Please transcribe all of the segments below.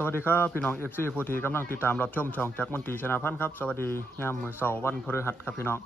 สวัสดีครับ พี่น้อง FC ผู้ที่กำลังติดตามรับชมช่องจากมนตรีชนาพันธ์ครับ สวัสดียามมื้อเช้าวันพฤหัสครับพี่น้อง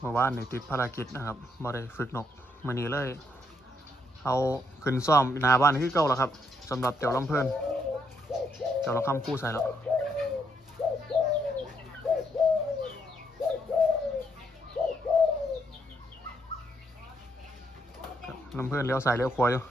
เมื่อวานนี่ติดภารกิจนะครับบ่ได้ฝึกนกมื่อนี้เลย เอาขึ้นซ่อมหนาบ้านที่เก่าแล้วครับสำหรับเจ้าลำเพลินเจ้าลำคำคู่ใส่แล้วครับลำเพลินเลี้ยวใส่เลี้ยวขวาอยู่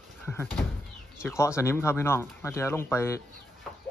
สิเคาะสนิมครับพี่น้องมาเทียลงไป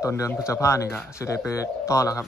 ต้นเดือนพฤษภาเนี่ก็สิได้ไปต่อแล้วครับ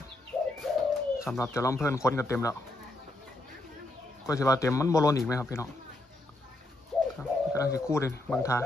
สำหรับจะล้อมเพิ่นค้นกันเต็มแล้วก็สิว่าเต็มมันบอลลนอีกไหมครับพี่น้องครับกำลังสิคู่เลยบางทา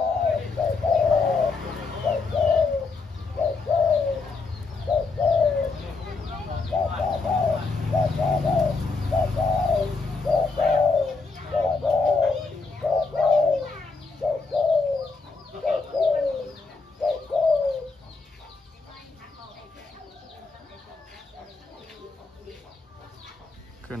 ขึ้น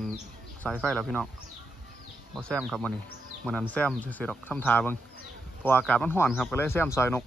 สายไฟแล้วพี่น้องบอแซมครับวันนี้เหมือนนั้นแซมเสียดอกทำทาบังเพราะอากาศมันร้อนครับก็เลยแซมซอยนก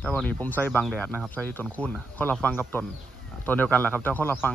แต่วันนี้ผมใส่บังแดดนะครับใส่ต้นคุ้นนะคนละฟังกับต้นต้นเดียวกันแหละครับแต่คนละฟัง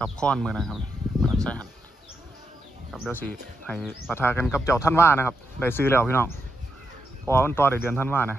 กับค้อนมือนะครับมือนใส่หันครับเดี๋ยวสิให้ประทากันกับเจ้าท่านว่านะครับได้ซื้อแล้วพี่น้องเพราะว่ามันต่อเดือนท่านว่านะ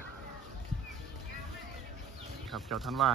ครับเจ้าท่านว่า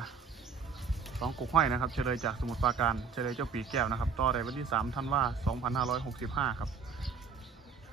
สองกุกห้อยนะครับเฉลยจากสมุทรปราการเฉลยเจ้าปีแก้วนะครับ ต่อในวันที่สามท่านว่าสองพันห้าร้อยหกสิบห้าครับ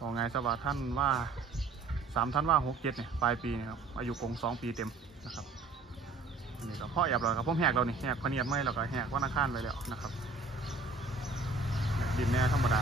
บอกไงสวัสดิ์ท่านว่าสามท่านว่าหกเจ็ดเนี่ยปลายปีนะครับอายุคงสองปีเต็มนะครับนี่ก็พ่อแอบเราครับผมแหกเรานี่แหกพเนียดไม่เราก็แหกว่านาคานไปแล้วนะครับดินแน่ธรรมดา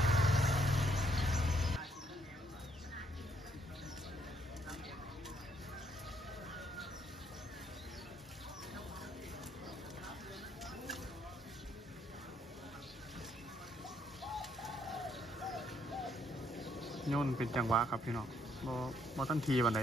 เป็นจังหวะครับพี่น้องบ่บ่ทันทีบันได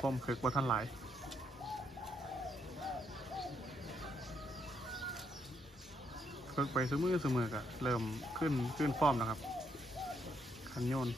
ความคึกบ่ทันหลายฝึกไปซื้อมือซื้อมือก็เริ่มขึ้นขึ้นฟอร์มนะครับคันโยน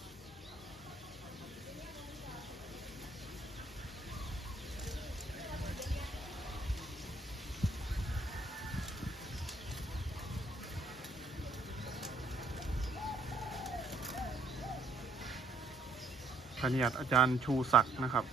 พเนียดอาจารย์ชูศักดิ์นะครับ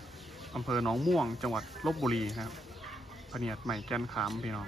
อำเภอหนองม่วงจังหวัดลบบุรีนะครับพเนียดใหม่แกนขามพี่น้อง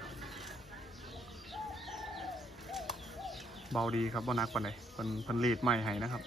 เบาดีครับบ่หนักปานใดเพิ่นเพิ่นรีดใหม่ให้นะครับ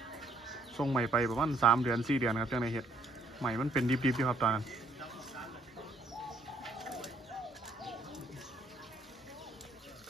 ส่งใหม่ไปประมาณสามเดือนสี่เดือนครับจังในเห็ดใหม่มันเป็นดิบๆอยู่ครับตอนนั้น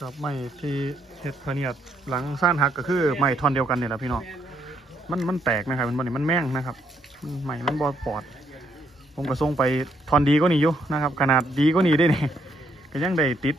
ครับใหม่ที่เห็ดพเนียดหลังซ่านหักก็คือใหม่ทอนเดียวกันเนี่ยแหละพี่น้องมันมันแตกนะครับมันบ่นี่มันแม่งนะครับ ใหม่มันบอดปอด ผมก็ส่งไปทอนดีก็หนีอยู่นะครับ ขนาดดีก็หนีได้เนี่ยก็ยังได้ติด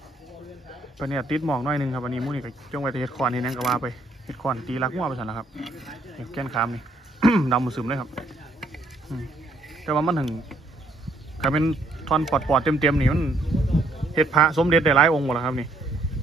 ตอนนี้ติดหมอกหน้อยหนึงครับอันนี้มูนี่ก็จงไว้แต่เห็ดคอนเห็ดหยังก็ว่าไปเห็ดคอนตีรักงัวไปสันละครับเห็ดแก้นขามนี่ดำมือซึมเลยครับแต่ว่ามันถึงถ้ายเป็นทอนปอดปอดเต็มเต็มนี่มันเห็ดพระสมเด็จได้หลายองค์หมดแล้วครับนี่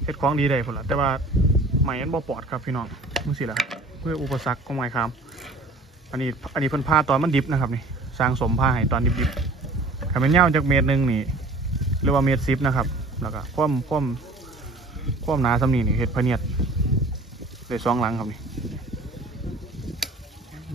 เห็ดของดีได้ผลละแต่ว่าใหม่อันบ่ปอดครับพี่น้องมึงสิละเพื่ออุปสรรคของไม้คาม อันนี้อันนี้เพิ่นผ้าตอนมันดิบนะครับนี่สร้างสมผ้าให้ตอนดิบๆถ้าเป็นเงาจากเมตรหนึ่งนี่หรือว่าเมตรสิบนะครับ แล้วก็คว่ำคว่ำความหนาสำนีนี่เห็ดพะเนียดเลยสองหลังครับนี่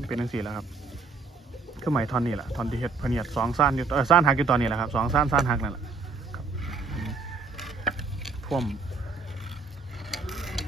เป็นทั้งสี่แล้วครับคือไหมท่อนนี่แหละท่อนที่เห็ดพะเนียดสองซ่านอยู่เออซ่านหักอยู่ตอนนี้แหละครับสองซ่านซ่านหักนั่นแหละครับอืมท่วม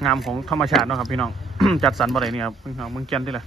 งามของธรรมชาติเนาะครับพี่น้องจัดสรรบ่ได้นี่ครับพี่น้องเมืองเกียนที่ละ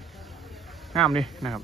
งามดินะครับ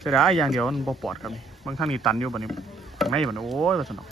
เสียดายอย่างเดียวมันบ่ปลอดครับนี่บางท่านนี่ตันอยู่แบบนี้ข้างในแบบโอ้ยสนุก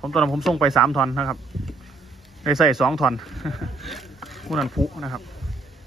ผมตอนนั้นผมส่งไปสามทอนนะครับได้ใส่สองทอนผู้นั้นผูนะครับ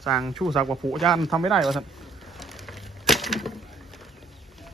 สร้างชู้สักว่าผูย่านทำไม่ได้วะท่าน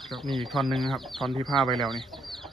ครับนี่อีกทอนหนึ่งครับทอนที่ผ้าไปแล้วนี่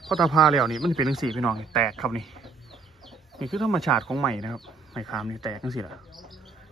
เพราะตาผ้าแล้วนี่มันเป็นทั้งสี่พี่น้องแตกครับนี่นี่คือธรรมชาติของใหม่นะครับใหม่ขามนี่แตกทั้งสี่ละ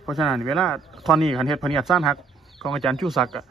เพราะฉะนั้นเวลาทอนนี้คันเฮ็ดพะเนียดซ่านหักของอาจารย์ชู้สักอะ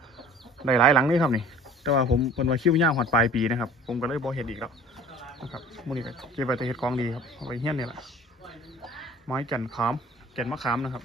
ได้หลายหลังนี่ครับนี่ แต่ว่าผมเป็นว่าคิ้วย่างหอดปลายปีนะครับ ผมก็เลยบ่เห็ดอีกแล้วนะครับมูนี่ก็เก็บไว้แต่เห็ดของดีครับเอาไปเฮี้ยนนี่แหละไม้แก่นขามแก่นมะขามนะครับ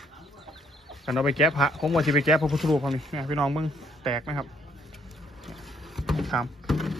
กันเอาไปแก้พระผมว่าที่ไปแก้พระพุทธรูปครับนี่นี่พี่น้องมึงแตกนะครับขาม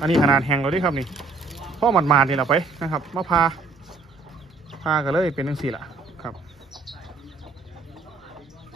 อันนี้ขนาดแห้งแล้วเดิครับนี่พ่อหมาดๆนี่แหละไปนะครับมาพาพากันเลยเป็นจังสี่ละครับ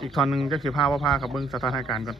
อีกทอนหนึ่งก็คือผ้าว่าผ้ากับเบิ้งสถานการณ์ก่อน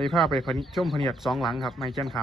ในผ้าไปพนิชมพเนียดสองหลังครับ ไม่แจ้นขา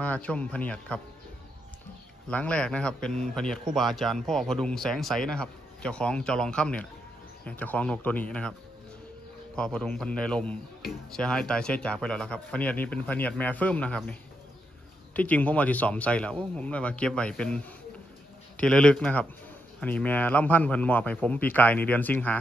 มาชมพเนียดครับ หลังแรกนะครับ เป็นพเนียดคู่บาอาจารย์พ่อพดุงแสงใสนะครับ เจ้าของเจ้าลองค่ำเนี่ยเนี่ยเจ้าของนกตัวนี้นะครับพ่อพดุงพันในลมเสียหายตายเสียจากไปแล้วละครับพเนียดนี้เป็นพเนียดแม่เฟิ่มนะครับนี่ที่จริงผมเอาที่สอมใส่แล้วผมเลยว่าเก็บไว้เป็นที่ระลึกนะครับ อันนี้แม่ล่ำพันธุ์เพิ่นมอบให้ผมปีกายในเดือนสิงหา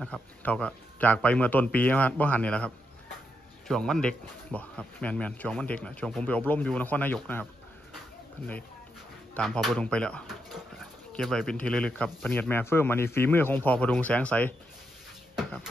นะครับเขาก็ จากไปเมื่อต้นปีนะครับบ่หันนี่แหละครับช่วงวันเด็กบอกครับแมนแมนช่วงวันเด็กนะช่วงผมไปอบรมอยู่นครนายกนะครับเพิ่นเลยตามพอพดุงไปแล้ว เก็บไว้เป็นที่ระลึกครับพเนียดแม่เฟิร์มอันนี้ฝีมือของพอพดุงแสงใสครับ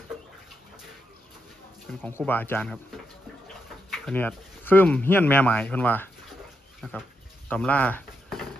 เป็นของครูบาอาจารย์ครับพเนียดเฟิร์มเฮี้ยนแม่หมายเพิ่นว่านะครับตำล่า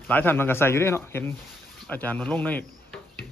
หลายท่านมันก็ใส่อยู่ด้วยเนาะเห็นอาจารย์มันลงใน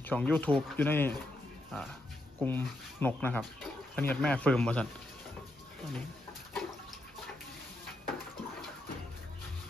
ช่อง YouTube อยู่ในอ่า กุมนกนะครับพเนียดแม่เฟิร์มมาสันอันนี้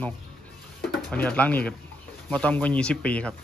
นกพเนียดล้างนี่ก็มาต้อมก็ยี่สิบปีครับ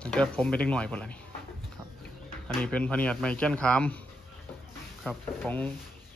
ตั้งแต่ผมเป็นเด็กหน่อยคนละนี่ครับอันนี้เป็นพเนียดไม้แก้นขามครับของ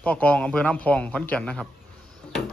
พ่อกองอำเภอน้ำพองขอนแก่นนะครับ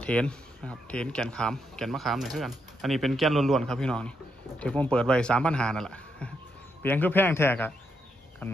เถนนะครับเถนแก่นขามแก่นมะขามเนี่ยคือกัน อันนี้เป็นแก้นล้วนๆครับพี่น้องนี่ที่ผมเปิดไว้สามปัญหานั่นแหละเพียงคือแพงแท้กะกัน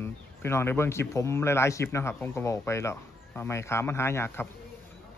พี่น้องในเบื้องคลิปผมหลายๆคลิปนะครับผมก็บอกไปแล้วมาไม่ขามันหายากครับ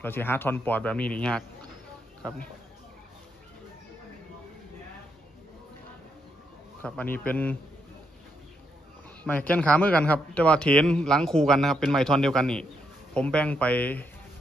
เราจะหาทอนปอดแบบนี้นี่ยากครับ ครับอันนี้เป็นไม้แก้นขาเมื่อกันครับ แต่ว่าเทนหลังคูกันนะครับ เป็นไม้ทอนเดียวกันนี่ ผมแบ่งไป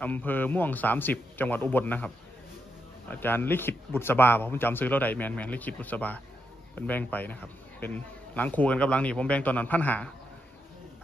อำเภอม่วง 30 จังหวัดอุบลนะครับ อาจารย์ลิขิตบุตรสบาผมจำซื้อแล้วใดแมนแมนลิขิตบุตรสบาเป็นแบ่งไปนะครับ เป็นหลังคูกันกับหลังนี้ผมแบ่งตอนนั้นพันหา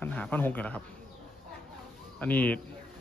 พันหาพันหกเนี่แหละครับ อันนี้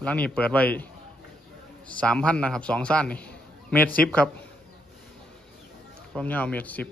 หลังนี้เปิดไว้สามพันนะครับสองสั้นนี่เมตรสิบครับความยาวเมตรสิบ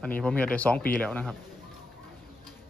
อันนี้ผมเห็นได้สองปีแล้วนะครับ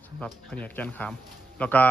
สำหรับพเนียดแกนขาม แล้วก็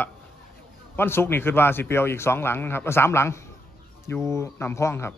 วันศุกร์นี่คือว่าสิเปียวอีกสองหลังนะครับอ้อสามหลัง อยู่นำพ่องครับ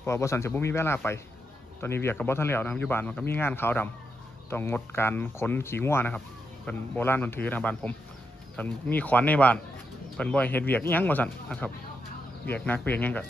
พราะว่าบริษัทจะบ่มีเวลาไป ตอนนี้เวียกกับบอทันแล้วนะครับอยู่บ้านมันก็มีงานขาวดำต้องงดการขนขี่งัวนะครับเป็นโบราณมันถือนะบ้านผม ฉันมีขวานในบ้านเป็นบ่อยเห็ดเวียกยังมาสั่นนะครับเวียกหนักเวียกยังกับ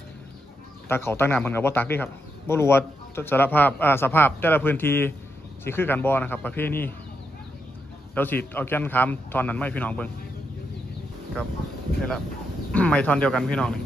ตาเขาตั้งน้ำเพิ่นกับบ่าตักด้ครับบ่รู้ว่าสารภาพอ่าสภาพแต่ละพื้นที่สิคือกันบ่นะครับ ประเภทนี้เราสิเอาแกนขามทอนนั้นไม่พี่น้องเบิ่งครับนี่ละไม่ทอนเดียวกันพี่น้องนี่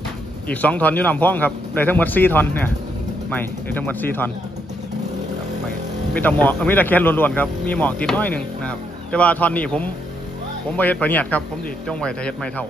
อีกสองทอนอยู่ลำพองครับได้ทั้งหมดสี่ทอนเนี่ยไม่ได้ทั้งหมดสี่ทอนไม่มีแต่หมอกเอ่อมีแต่แคนล้วนๆครับมีหมอกติดน้อยหนึ่งนะครับ แต่ว่าทอนนี้ผม ผมไปเฮ็ดพเนียดครับผมสิจ้องไว้แต่เฮ็ดไม่เท่า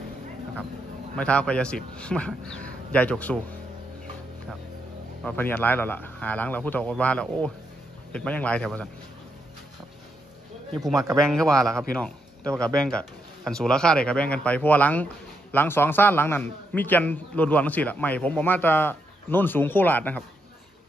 นะครับ ไม่เท่ากายสิทธิ์ใหญ่จกสูครับว่าพเนียดร้ายแล้วล่ะหาหลังแล้วผู้ตกว่าแล้วโอ้เฮ็ดมายังไรแถวบ้านครับนี่ผู้มักระแบงเข้ามาล่ะครับพี่น้องแต่ว่ากระแบงกับอันสูราคาได้กระแบงกันไปเพราะว่าหลังหลังสองซ่านหลังนั้นมีแกนล้วนๆนั่นสิละไม่ผมบอกมาจะโน่นสูงโคราชนะครับ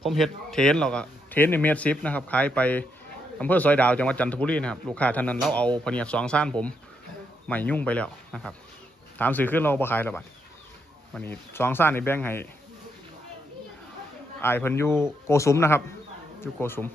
ผมเฮ็ดเทนเราก็เทนในเมตรซิปนะครับขายไปอำเภอซอยดาวจังหวัดจันทบุรีนะครับลูกค้าท่านนั้นเราเอาพเนียดสองซ่านผม ไม่ยุ่งไปแล้วนะครับ ถามซื้อขึ้นเราบ่ขายแล้วบัดวันนี้สองซ่านนี่แบงให้อเพิ่นอยู่โกสุมนะครับอยู่โกสุม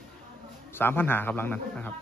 สามพันหาครับหลังนั้นนะครับ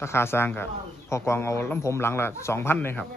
ตาคาสร้างกับพอกองเอาลำผมหลังละสองพันเลยครับ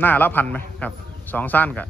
หน้าละพันไหมครับสองสั้นกับ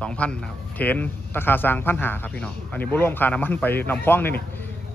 สองพันนะครับเทนตาคาสร้างพันหาครับพี่น้องอันนี้บุร่วมคาน้ำมันไปนำพองนี่นี่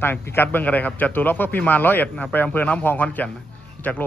ต่างพิกัดเบิ้งกันเลยครับจตุรพักพิมานร้อยเอ็ดนะไปอำเภอน้ำพองขอนแก่นนะจากโล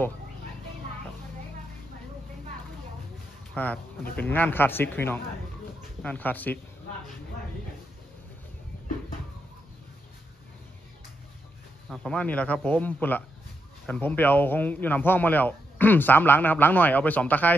ครับพาดอันนี้เป็นงานคาดซิกพี่น้อง งานคาดซิกอ่าประมาณนี้แหละครับ ผมปุ่นละกันผมไปเอาของอยู่นำพองมาแล้วสามหลังนะครับ หลังหน่อยเอาไปสอมตะไคร้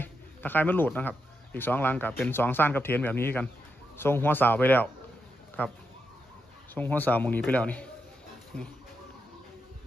ตะไคร้ไมันหลุดนะครับ อีกสองหลังกับเป็นสองสั้นกับเทียนแบบนี้กันทรงหัวสาวไปแล้วครับทรงหัวสาวมองนี้ไปแล้วนี่ นี่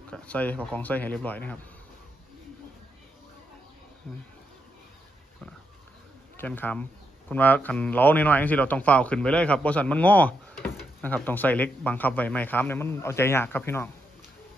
ก็ใส่ขอกองใส่ให้เรียบร้อยนะครับแกนขามคุณว่าขันล้านิดหน่อยๆสิเราต้องฝ้าขึ้นไปเลยครับบริษัทมันงอนะครับ ต้องใส่เล็กบังคับไว้ไม่ค้ำเนี่ยมันเอาใจยากครับพี่น้อง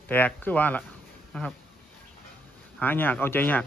แตกคือว่าละนะครับ หายากเอาใจยาก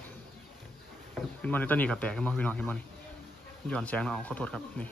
เห็นบอลนี่ตัวนี้กับแตกเห็นบอพี่น้องเห็นบอนี่ย้อนแสงเนาะเอาขอโทษครับนี่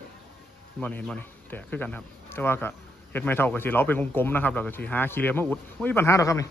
เห็นบอนี่เห็นบอนี่แตกคือกันครับ แต่ว่าก็ เห็ดไม่เท่ากับสีเราเป็นกลมๆนะครับเราก็สีหาคีเรียมาอุดไม่มีปัญหาหรอกครับนี่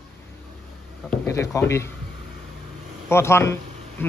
ครับเป็นเศษของดีเพอทอน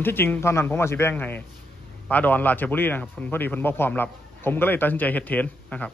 ที่จริงตอนนั้นผมมาสีแบงให้ปลาดอนราชบุรีนะครับเพิ่นพอดีเพิ่นบ่พร้อมรับ ผมก็เลยตัดสินใจเฮ็ดเทรนนะครับ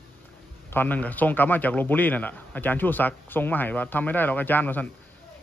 ตอนหนึ่งก็ส่งกลับมาจากลบบุรีนั่นแหละอาจารย์ชูศักดิ์ส่งมาให้ว่าทำไม่ได้หรอกอาจารย์ว่าสั่น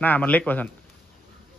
หน้ามันเล็กว่าสั่น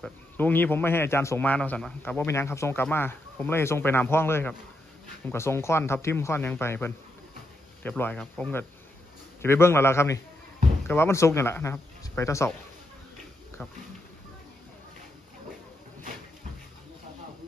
ก็รู้งี้ผมไม่ให้อาจารย์ส่งมาเนาะสั่นว่ากับว่าเป็นหยังครับส่งกลับมา ผมเลยส่งไปนามพ้องเลยครับ ผมก็ส่งค้อนทับทิมค้อนหยังไปให้เพิ่นเรียบร้อยครับ ผมก็จะ ไปเบิ้งแล้วล่ะครับนี่ก็ว่ามันสุกนี่แหละนะครับไปตะเสาครับ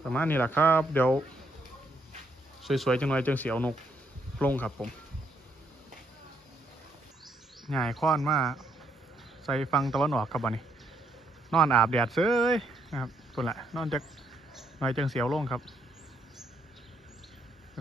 ประมาณนี้แหละครับ เดี๋ยว สวยๆจังหน่อยจังเสียวนกลงครับผมง่ายค้อนมาใส่ฟังตะวันออกครับบันนี้ นอนอาบแดดเซ้ยนะครับตัวละนอนจากหน่อยจังเสียวลงครับ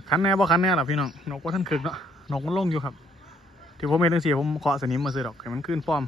คันแน่บ่คันแน่หรอพี่น้องนกว่าท่านคึกเนาะนกมันลงอยู่ครับ ที่ผมเห็นจังเสียผมเคาะสนิมมาซื้อดอกให้มันขึ้นฟอร์ม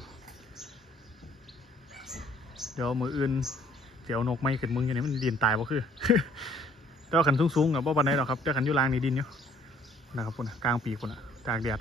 เดี๋ยวมืออื่นเสียวนกไม่ขึ้นมึงอย่างนี้มันดินตายบ่คือแต่ว่าขันสูงๆกับบ่ปันไดหรอกครับแต่ขันอยู่ล่างนี่ดินอยู่นะครับคุณกลางปีคุณอะตากแดด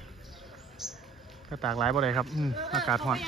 ถ้าตากหลายบ่ได้ครับอืมอากาศร้อน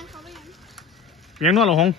เพียงนวดเหรอหง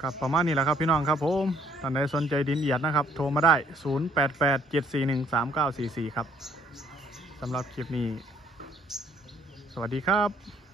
ครับประมาณนี้แหละครับพี่น้องครับผม ท่านใดสนใจดินเอียดนะครับ โทรมาได้ 0887413944 ครับสำหรับคลิปนี้ สวัสดีครับ